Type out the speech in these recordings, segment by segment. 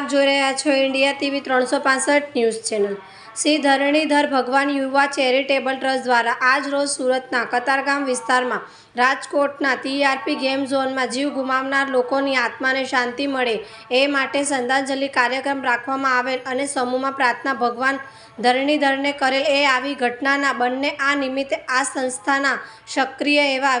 આપ જોઈ રહ્યા છો ઇન્ડિયા ટીવી ત્રણસો પાસઠ ન્યૂઝ ચેનલ. શ્રી ધરણીધર ભગવાન યુવા ચેરિટેબલ ટ્રસ્ટ દ્વારા આજ રોજ સુરતના કતારગામ વિસ્તારમાં રાજકોટના ટીઆરપી ગેમ ઝોનમાં જીવ ગુમાવનાર લોકોની આત્માને શાંતિ મળે એ માટે શ્રદ્ધાંજલિ કાર્યક્રમ રાખવામાં આવેલ અને સમૂહમાં પ્રાર્થના ભગવાન ધરણીધરને કરેલ એ આવી ઘટનાના બંને આ નિમિત્તે આ સંસ્થાના સક્રિય એવા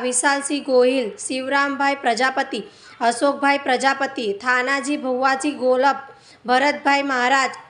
વિશાલસિંહ ગોહિલ, શિવરામભાઈ પ્રજાપતિ, અશોકભાઈ પ્રજાપતિ, થાનાજી ભુવાજી ગોલપ, ભરતભાઈ મહારાજ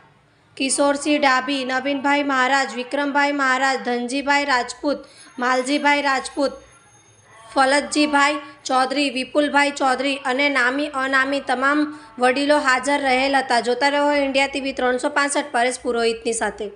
કિશોરસિંહ ડાભી, નવીનભાઈ મહારાજ, વિક્રમભાઈ મહારાજ, ધનજીભાઈ રાજપૂત, માલજીભાઈ રાજપૂત ફલતજીભાઈ ચૌધરી, વિપુલભાઈ ચૌધરી અને નામી અનામી તમામ વડીલો હાજર રહેલ હતા. જોતા રહો ઇન્ડિયા ટીવી ત્રણસો પાસઠ પરેશ પુરોહિતની સાથે.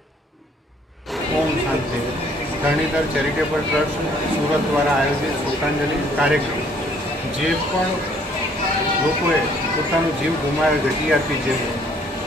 ધરણીધર ચેરિટેબલ ટ્રસ્ટ સુરત દ્વારા આયોજિત શોકાંજલિ કાર્યક્રમ. જે પણ લોકોએ પોતાનો જીવ ગુમાવ્યો ઘટી આપી જેમ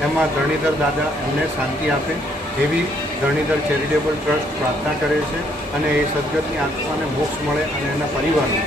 એમાં ધરણીધર દાદા એમને શાંતિ આપે એવી ધરણીધર ચેરિટેબલ ટ્રસ્ટ પ્રાર્થના કરે છે અને એ સદગતની આત્માને મોક્ષ મળે અને એના પરિવારને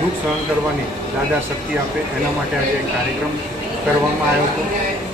દુઃખ સહન કરવાની દાદા શક્તિ આપે એના માટે આજે એક કાર્યક્રમ કરવામાં આવ્યો હતો.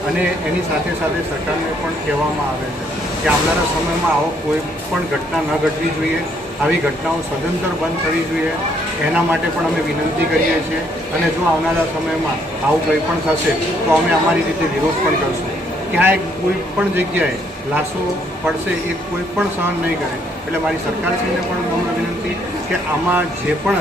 અને એની સાથે સાથે સરકારને પણ કહેવામાં આવે છે કે આવનારા સમયમાં આવો કોઈ પણ ઘટના ન ઘટવી જોઈએ. આવી ઘટનાઓ સદંતર બંધ થવી જોઈએ. એના માટે પણ અમે વિનંતી કરીએ છીએ. અને જો આવનારા સમયમાં આવું કંઈ પણ થશે, તો અમે અમારી રીતે વિરોધ પણ કરશું. ક્યાંય કોઈ પણ જગ્યાએ લાશો પડશે એ કોઈ પણ સહન નહીં કરે. એટલે મારી સરકારશ્રીને પણ નમ્ર વિનંતી કે આમાં જે પણ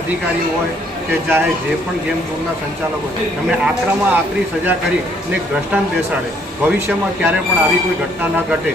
અધિકારીઓ હોય કે ચાહે જે પણ ગેમ ઝોનના સંચાલકો હોય, એમને આકરામાં આકરી સજા કરી અને દ્રષ્ટાંત બેસાડે. ભવિષ્યમાં ક્યારે પણ આવી કોઈ ઘટના ન ઘટે,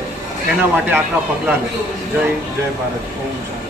એના માટે આકરા પગલાં લે. જય જય ભારત. ઓમ શાંતિ.